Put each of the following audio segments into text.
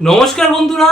নমস্কার বন্ধুরা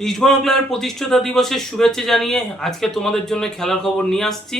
ইস্টবেঙ্গল ক্লাবের প্রতিষ্ঠাতা দিবসের শুভেচ্ছা জানিয়ে আজকে তোমাদের জন্য খেলার খবর নিয়ে আসছি।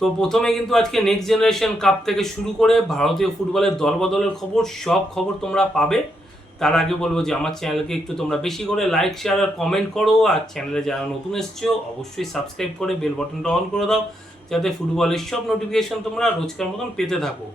তো প্রথমে কিন্তু আজকে নেক্সট জেনারেশন কাপ থেকে শুরু করে ভারতীয় ফুটবলের দলবদলের খবর, সব খবর তোমরা পাবে। তার আগে বলব যে আমার চ্যানেলকে একটু তোমরা বেশি করে লাইক শেয়ার আর কমেন্ট করো। আর চ্যানেলে যারা নতুন এসছো, অবশ্যই সাবস্ক্রাইব করে বেল বাটনটা অন করে দাও, যাতে ফুটবলের সব নোটিফিকেশন তোমরা রোজকার মতন পেতে থাকো।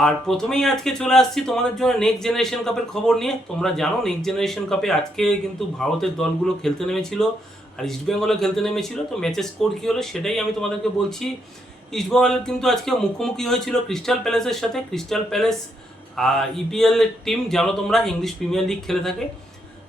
আর প্রথমেই আজকে চলে আসছি তোমাদের জন্য নেক্সট জেনারেশন কাপের খবর নিয়ে। তোমরা জানো নেক্সট জেনারেশন কাপে আজকে কিন্তু ভারতের দলগুলো খেলতে নেমেছিল আর ইস্টবেঙ্গলও খেলতে নেমেছিল। তো ম্যাচের স্কোর কী হলো সেটাই আমি তোমাদেরকে বলছি। ইস্টবেঙ্গলের কিন্তু আজকে মুখোমুখি হয়েছিল ক্রিস্টাল প্যালেসের সাথে। ক্রিস্টাল প্যালেস ইপিএল টিম জানো তোমরা ইংলিশ প্রিমিয়ার লিগ খেলে থাকে।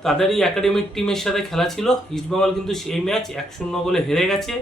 তাদেরই একাডেমিক টিমের সাথে খেলা ছিল। ইস্টবেঙ্গল কিন্তু সেই ম্যাচ এক শূন্য গোলে হেরে গেছে।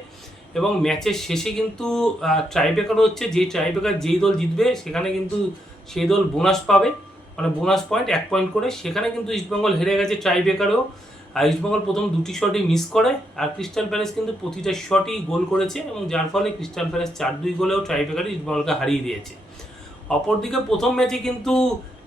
এবং ম্যাচের শেষে কিন্তু ট্রাইবেকার হচ্ছে যেই ট্রাইবেকার যেই দল জিতবে, সেখানে কিন্তু সেই দল বোনাস পাবে। মানে বোনাস পয়েন্ট এক পয়েন্ট করে। সেখানে কিন্তু ইস্টবেঙ্গল হেরে গেছে ট্রাইবেকারেও আর ইস্টবেঙ্গল প্রথম দুটি শটই মিস করে। আর ক্রিস্টাল প্যালেস কিন্তু প্রতিটা শটই গোল করেছে এবং যার ফলে ক্রিস্টাল প্যালেস চার দুই গোলেও ট্রাইবেকারে ইস্টবেঙ্গলকে হারিয়ে দিয়েছে। অপরদিকে প্রথম ম্যাচে কিন্তু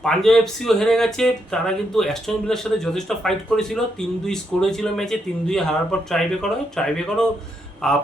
পাঞ্জাব এফসিও হেরে গেছে। তারা কিন্তু অ্যাস্টন ভিলার সাথে যথেষ্ট ফাইট করেছিল। তিন দুই স্কোর হয়েছিল ম্যাচে তিন দুই হারার পর ট্রাইবেকার হয় ট্রাইবেকারও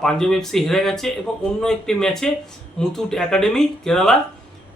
পাঞ্জাব এফসি হেরে গেছে এবং অন্য একটি ম্যাচে মুথুট একাডেমি, কেরালা,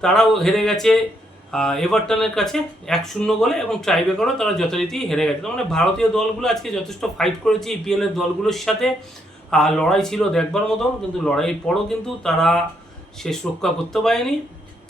তারাও হেরে গেছে এভারটনের কাছে এক শূন্য গোলে এবং ট্রাইবেকারও তারা যথারীতি হেরে গেছে। মানে ভারতীয় দলগুলো আজকে যথেষ্ট ফাইট করেছে ইপিএল এর দলগুলোর সাথে। লড়াই ছিল দেখবার মতন, কিন্তু লড়াইয়ের পরও কিন্তু তারা শেষ রক্ষা করতে পারেনি।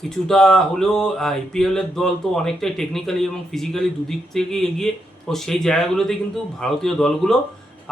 কিছুটা হলেও আইপিএল এর দল তো অনেকটাই টেকনিক্যালি এবং ফিজিক্যালি দুদিক থেকে এগিয়ে, ও সেই জায়গাগুলোতে কিন্তু ভারতীয় দলগুলো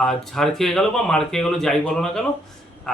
আর ঝাড় খেয়ে গেল বা মার খেয়ে গেল, যাই বলো না কেন,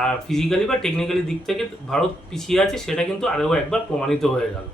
আর ফিজিক্যালি বা টেকনিক্যালি দিক থেকে ভারত পিছিয়ে আছে, সেটা কিন্তু আরও একবার প্রমাণিত হয়ে গেল।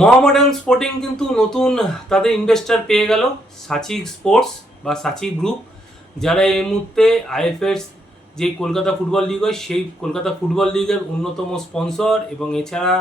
মোহামেডান স্পোর্টিং কিন্তু নতুন তাদের ইনভেস্টার পেয়ে গেল, সাচি স্পোর্টস বা সাচি গ্রুপ যারা এই মুহূর্তে আইএফএস যে কলকাতা ফুটবল লিগ হয়, সেই কলকাতা ফুটবল লিগের অন্যতম স্পন্সর এবং এছাড়া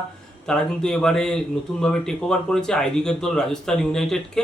তারা কিন্তু এবারে নতুনভাবে টেক ওভার করেছে আই লিগের দল রাজস্থান ইউনাইটেডকে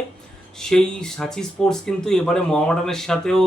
সেই সাচি স্পোর্টস কিন্তু এবারে মোহামেডানের সাথেও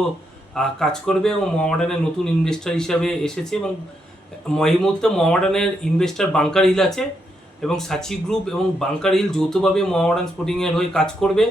কাজ করবে এবং মোহামেডানের নতুন ইনভেস্টার হিসাবে এসেছে এবং এই মুহূর্তে মোহামেডানের ইনভেস্টার বাংকার হিল আছে এবং সাচি গ্রুপ এবং বাংকার হিল যৌথভাবে মোহামেডান স্পোর্টিংয়ের হয়ে কাজ করবে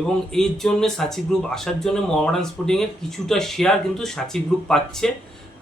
এবং এর জন্য সাচি গ্রুপ আসার জন্য মোহামেডান স্পোর্টিংয়ের কিছুটা শেয়ার কিন্তু সাচি গ্রুপ পাচ্ছে।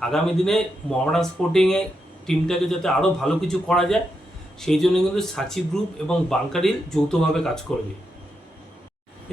আগামী দিনে মোহামেডান স্পোর্টিংয়ে টিমটাকে যাতে আরও ভালো কিছু করা যায়, সেই জন্য কিন্তু সাচি গ্রুপ এবং বাংকার হিল যৌথভাবে কাজ করবে।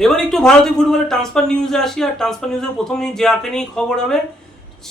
এবার একটু ভারতীয় ফুটবলের ট্রান্সফার নিউজে আসি, আর ট্রান্সফার নিউজের প্রথমেই যাকে নিয়ে খবর হবে,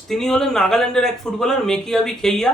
তিনি হলেন নাগাল্যান্ডের এক ফুটবলার, মেকিয়াবি খেইয়া।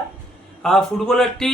আর ফুটবলারটি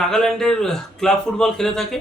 নাগাল্যান্ডের ক্লাব ফুটবল খেলে থাকে।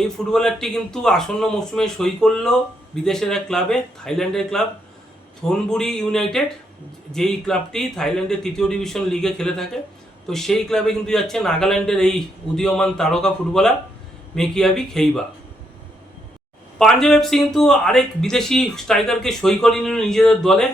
এই ফুটবলারটি কিন্তু আসন্ন মৌসুমে সই করল বিদেশের এক ক্লাবে থাইল্যান্ডের ক্লাব থনবুরি ইউনাইটেড। যেই ক্লাবটি থাইল্যান্ডের তৃতীয় ডিভিশন লিগে খেলে থাকে। তো সেই ক্লাবে কিন্তু যাচ্ছে নাগাল্যান্ডের এই উদীয়মান তারকা ফুটবলার, মেকিয়াবি খেইবা। পাঞ্জাব এফসি কিন্তু আরেক বিদেশি স্ট্রাইকারকে সই করে নিল নিজেদের দলে।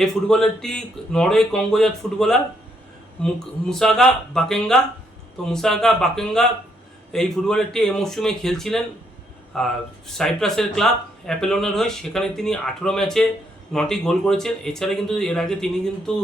এই ফুটবলারটি নরওয়ে কঙ্গোজাত ফুটবলার মুসাগা বাকেঙ্গা। তো মুসাগা বাকেঙ্গা, এই ফুটবলারটি এই মরশুমে খেলছিলেন সাইপ্রাসের ক্লাব অ্যাপেলনের হয়ে। সেখানে তিনি আঠেরো ম্যাচে নটি গোল করেছেন। এছাড়া কিন্তু এর আগে তিনি কিন্তু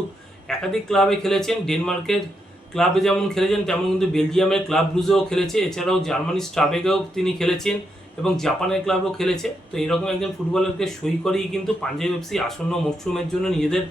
একাধিক ক্লাবে খেলেছেন। ডেনমার্কের ক্লাবে যেমন খেলেছেন, তেমন কিন্তু বেলজিয়ামের ক্লাব ব্রুজেও খেলেছে। এছাড়াও জার্মানির স্টাবেগেও তিনি খেলেছেন। এবং জাপানের ক্লাবও খেলেছে। তো এরকম একজন ফুটবলারকে সই করেই কিন্তু পাঞ্জাব এফসি আসন্ন মরশুমের জন্য নিজেদের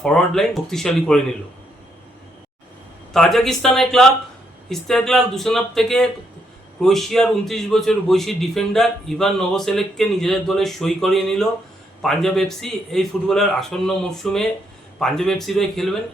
ফরওয়ার্ড লাইন শক্তিশালী করে নিল। তাজাকিস্তানের ক্লাব ইস্তেকলাল দুসেনাব থেকে ক্রোয়েশিয়ার উনত্রিশ বছর বয়সী ডিফেন্ডার ইভান নভোসেলেককে নিজেদের দলে সই করিয়ে নিল পাঞ্জাব এফসি এই ফুটবলার আসন্ন মরশুমে পাঞ্জাব এফসির হয়ে খেলবেন।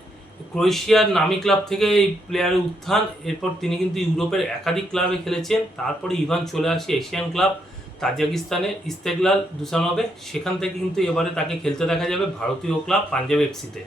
ক্রোয়েশিয়ার নামি ক্লাব থেকে এই প্লেয়ারের উত্থান, এরপর তিনি কিন্তু ইউরোপের একাধিক ক্লাবে খেলেছেন। তারপরে ইভান চলে আসে এশিয়ান ক্লাব, তাজিকিস্তানের ইস্তেকলাল দুসানবে। সেখান থেকে কিন্তু এবারে তাকে খেলতে দেখা যাবে ভারতীয় ক্লাব পাঞ্জাব এফসিতে।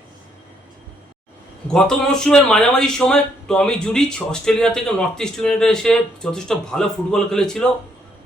গত মরশুমের মাঝামাঝি সময় টমি জুরিচ অস্ট্রেলিয়া থেকে নর্থ ইস্ট ইউনাইটেড এসে যথেষ্ট ভালো ফুটবল খেলেছিল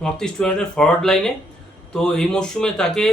নর্থ ইস্ট ইউনাইটেড ফরওয়ার্ড লাইনে। তো এই মরশুমে তাকে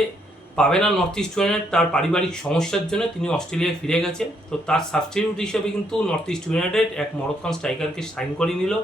পাবে না নর্থ ইস্ট ইউনাইটেড তার পারিবারিক সমস্যার জন্য তিনি অস্ট্রেলিয়ায় ফিরে গেছে। তো তার সাবস্টিটিউট হিসেবে কিন্তু নর্থ ইস্ট ইউনাইটেড এক মরক্কান স্ট্রাইকারকে সাইন করে নিল।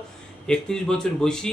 একত্রিশ বছর বয়সী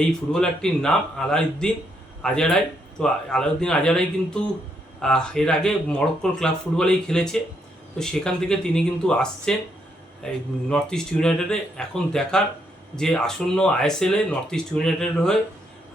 এই ফুটবলারটির নাম আলাউদ্দিন আজারাই। তো আলাউদ্দিন আজারাই কিন্তু এর আগে মরক্কোর ক্লাব ফুটবলেই খেলেছে। তো সেখান থেকে তিনি কিন্তু আসছেন নর্থ ইস্ট ইউনাইটেডে এখন দেখার যে আসন্ন আইএসএলে নর্থ ইস্ট ইউনাইটেড হয়ে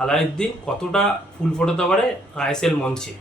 আলাউদ্দিন কতটা ফুল ফোটাতে পারে আইএসএল মঞ্চে।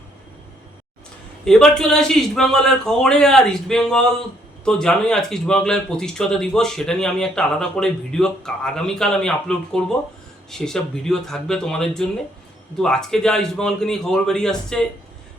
এবার চলে আসি ইস্টবেঙ্গলের খবরে, আর ইস্টবেঙ্গল তো জানোই আজকে ইস্টবেঙ্গলের প্রতিষ্ঠাতা দিবস, সেটা নিয়ে আমি একটা আলাদা করে ভিডিও আগামীকাল আমি আপলোড করব। সেসব ভিডিও থাকবে তোমাদের জন্যে। কিন্তু আজকে যা ইস্টবেঙ্গলকে নিয়ে খবর বেরিয়ে আসছে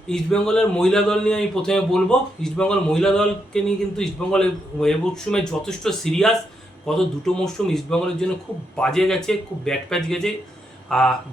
ইস্টবেঙ্গলের মহিলা দল নিয়ে আমি প্রথমে বলব। ইস্টবেঙ্গল মহিলা দলকে নিয়ে কিন্তু ইস্টবেঙ্গল এ- মরশুমে যথেষ্ট সিরিয়াস গত দুটো মরশুম ইস্টবেঙ্গলের জন্য খুব বাজে গেছে, খুব ব্যাট প্যাচ গেছে।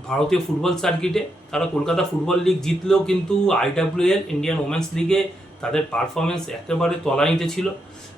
ভারতীয় ফুটবল সার্কিটে তারা কলকাতা ফুটবল লিগ জিতলেও কিন্তু আইডাব্লিউএল ইন্ডিয়ান ওমেন্স লিগে তাদের পারফরমেন্স একেবারে তলানিতে ছিল।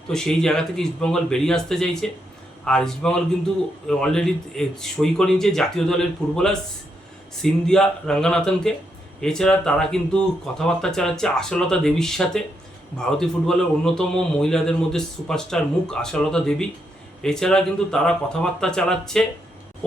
তো সেই জায়গা থেকে ইস্টবেঙ্গল বেরিয়ে আসতে চাইছে। আর ইস্টবেঙ্গল কিন্তু অলরেডি সই করে নিয়েছে জাতীয় দলের ফুটবলার সিন্ধিয়া রঙ্গনাথনকে। এছাড়া তারা কিন্তু কথাবার্তা চালাচ্ছে আশালতা দেবীর সাথে। ভারতীয় ফুটবলের অন্যতম মহিলাদের মধ্যে সুপারস্টার মুখ আশালতা দেবী। এছাড়া কিন্তু তারা কথাবার্তা চালাচ্ছে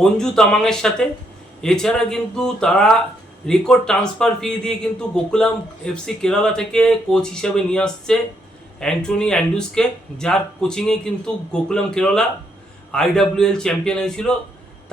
অঞ্জু তামাংয়ের সাথে। এছাড়া কিন্তু তারা রেকর্ড ট্রান্সফার ফি দিয়ে কিন্তু গোকুলাম এফসি কেরালা থেকে কোচ হিসাবে নিয়ে আসছে অ্যান্টনি অ্যান্ডুসকে, যার কোচিংয়ে কিন্তু গোকুলাম কেরালা আইডাব্লিউএল চ্যাম্পিয়ন হয়েছিল।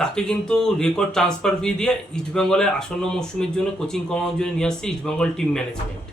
তাকে কিন্তু রেকর্ড ট্রান্সফার ফি দিয়ে ইস্টবেঙ্গলে আসন্ন মরশুমের জন্য কোচিং করানোর জন্য নিয়ে আসছে ইস্টবেঙ্গল টিম ম্যানেজমেন্ট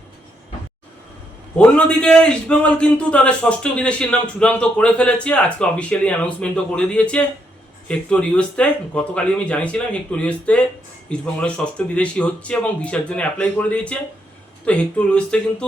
অন্যদিকে ইস্টবেঙ্গল কিন্তু তাদের ষষ্ঠ বিদেশির নাম চূড়ান্ত করে ফেলেছে। আজকে অফিসিয়ালি অ্যানাউন্সমেন্টও করে দিয়েছে। হেক্টর ইউএসতে, গতকালই আমি জানিয়েছিলাম হেক্টর ইউএসতে ইস্টবেঙ্গলের ষষ্ঠ বিদেশি হচ্ছে এবং ভিসার জন্য অ্যাপ্লাই করে দিয়েছে। তো হেক্টর ইউএসতে কিন্তু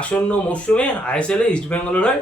আসন্ন মরশুমে আইএসএলে ইস্টবেঙ্গলের হয়ে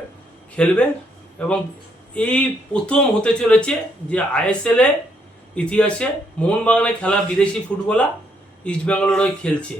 খেলবেন এবং এই প্রথম হতে চলেছে যে আইএসএলে ইতিহাসে মোহনবাগানে খেলা বিদেশি ফুটবলার ইস্টবেঙ্গলের হয়ে খেলছে।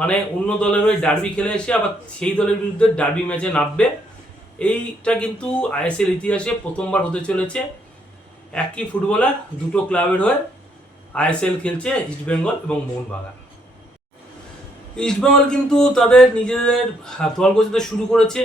মানে অন্য দলের হয়ে ডার্বি খেলে এসে আবার সেই দলের বিরুদ্ধে ডার্বি ম্যাচে নামবে। এইটা কিন্তু আইএসএল ইতিহাসে প্রথমবার হতে চলেছে। একই ফুটবলার দুটো ক্লাবের হয়ে আইএসএল খেলছে ইস্টবেঙ্গল এবং মোহনবাগান। ইস্টবেঙ্গল কিন্তু তাদের নিজেদের দল গোছাতে শুরু করেছে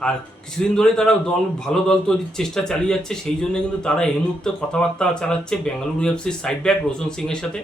আর কিছুদিন ধরেই তারা দল, ভালো দল তৈরির চেষ্টা চালিয়ে যাচ্ছে। সেই জন্য কিন্তু তারা এই মুহূর্তে কথাবার্তা চালাচ্ছে বেঙ্গালুরু এফসির সাইড ব্যাক রোশন সিং এর সাথে।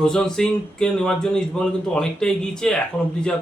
রোশন সিংকে নেওয়ার জন্য ইস্টবেঙ্গল কিন্তু অনেকটাই এগিয়েছে। এখন অবধি যা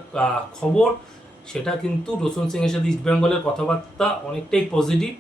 খবর, সেটা কিন্তু রোশন সিং এর সাথে ইস্টবেঙ্গলের কথাবার্তা অনেকটাই পজিটিভ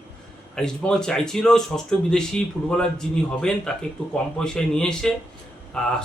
ইস্টবেঙ্গল চাইছিল ষষ্ঠ বিদেশি ফুটবলার যিনি হবেন, তাকে একটু কম পয়সায় নিয়ে এসে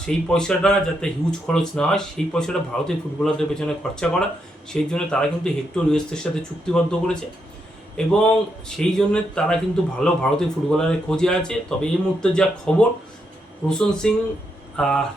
সেই পয়সাটা যাতে হিউজ খরচ না হয়, সেই পয়সাটা ভারতীয় ফুটবলারদের পেছনে খরচা করা। সেই জন্য তারা কিন্তু হেক্টর ইউএসের সাথে চুক্তিবদ্ধ করেছে এবং সেই জন্য তারা কিন্তু ভালো ভারতীয় ফুটবলারের খোঁজে আছে। তবে এই মুহূর্তে যা খবর রোশন সিং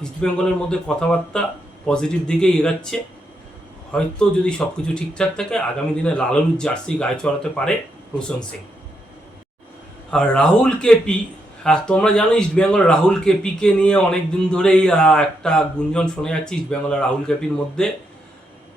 ইস্টবেঙ্গলের মধ্যে কথাবার্তা পজিটিভ দিকেই এগাচ্ছে। হয়তো যদি সব কিছু ঠিকঠাক থাকে, আগামী দিনে লালুর জার্সি গায়ে চড়াতে পারে রোশন সিং। আর রাহুল কেপি হ্যাঁ তোমরা জানো ইস্ট বেঙ্গল রাহুল কেপিকে নিয়ে অনেক দিন ধরেই একটা গুঞ্জন শোনা যাচ্ছে ইস্ট বেঙ্গল আর রাহুল কেপির মধ্যে।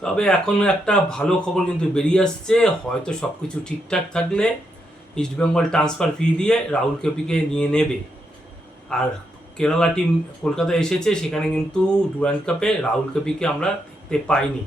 তবে এখন একটা ভালো খবর কিন্তু বেরিয়ে আসছে, হয়তো সব কিছু ঠিকঠাক থাকলে ইস্ট বেঙ্গল ট্রান্সফার ফি দিয়ে রাহুল কেপিকে নিয়ে নেবে। আর কেরালা টিম কলকাতায় এসেছে, সেখানে কিন্তু ডুরান্ড কাপে রাহুল কেপিকে আমরা দেখতে পাইনি।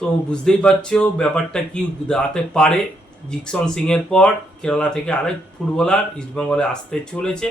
তো বুঝতেই পারছ ব্যাপারটা কি দাঁড়াতে পারে। জিকসন সিং এর পর কেরালা থেকে আরেক ফুটবলার ইস্টবেঙ্গলে আসতে চলেছে,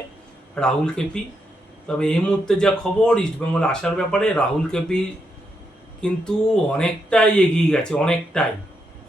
রাহুল কেপি। তবে এই মুহূর্তে যা খবর ইস্টবেঙ্গলে আসার ব্যাপারে রাহুল কেপি কিন্তু অনেকটাই এগিয়ে গেছে, অনেকটাই।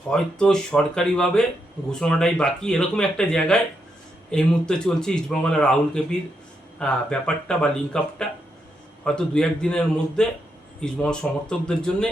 হয়তো সরকারিভাবে ঘোষণাটাই বাকি, এরকম একটা জায়গায় এই মুহূর্তে চলছে ইস্টবেঙ্গলের রাহুল কেপির ব্যাপারটা বা লিঙ্ক আপটা হয়তো দু এক দিনের মধ্যে ইস্টবেঙ্গল সমর্থকদের জন্যে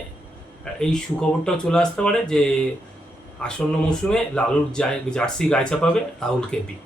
এই সুখবরটাও চলে আসতে পারে যে আসন্ন মৌসুমে লালুর জার্সি গায়ে চাপাবে রাহুল কেপি।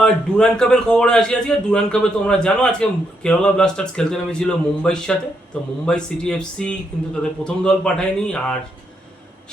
আর ডুরান কাপের খবরে আসি আজকে। ডুরান কাপে তোমরা জানো, আজকে কেরালা ব্লাস্টার্স খেলতে নেমেছিল মুম্বাইয়ের সাথে। তো মুম্বাই সিটি এফসি কিন্তু তাদের প্রথম দল পাঠায়নি, আর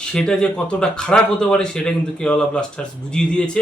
সেটা যে কতটা খারাপ হতে পারে সেটা কিন্তু কেরালা ব্লাস্টার্স বুঝিয়ে দিয়েছে।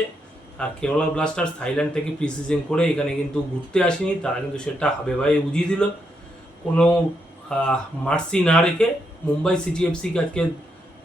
আর কেরালা ব্লাস্টার্স থাইল্যান্ড থেকে প্রিসিজন করে এখানে কিন্তু ঘুরতে আসেনি, তারা কিন্তু সেটা হাবে ভাবে বুঝিয়ে দিল। কোনো মার্সি না রেখে মুম্বাই সিটি এফসিকে আজকে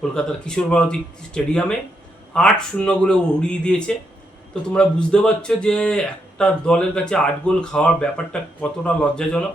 কলকাতার কিশোর ভারতী স্টেডিয়ামে আট শূন্যগুলো উড়িয়ে দিয়েছে। তো তোমরা বুঝতে পারছ যে একটা দলের কাছে আট গোল খাওয়ার ব্যাপারটা কতটা লজ্জাজনক।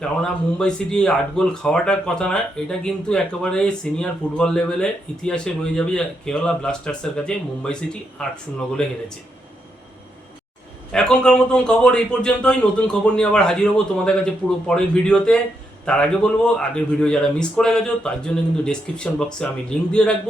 কেননা মুম্বাই সিটি আট গোল খাওয়াটার কথা না, এটা কিন্তু একেবারে সিনিয়র ফুটবল লেভেলে ইতিহাসে রয়ে যাবে যে কেরালা ব্লাস্টার্সের কাছে মুম্বাই সিটি আট শূন্য গোলে হেরেছে। এখনকার মতন খবর এই পর্যন্তই। নতুন খবর নিয়ে আবার হাজির হব তোমাদের কাছে পুরো পরের ভিডিওতে। তার আগে বলব, আগের ভিডিও যারা মিস করে গেছো, তার জন্য কিন্তু ডেসক্রিপশন বক্সে আমি লিঙ্ক দিয়ে রাখব।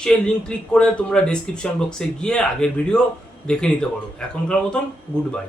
সেই লিঙ্ক ক্লিক করে তোমরা ডেসক্রিপশন বক্সে গিয়ে আগের ভিডিও দেখে নিতে পারো। এখনকার মতন গুড বাই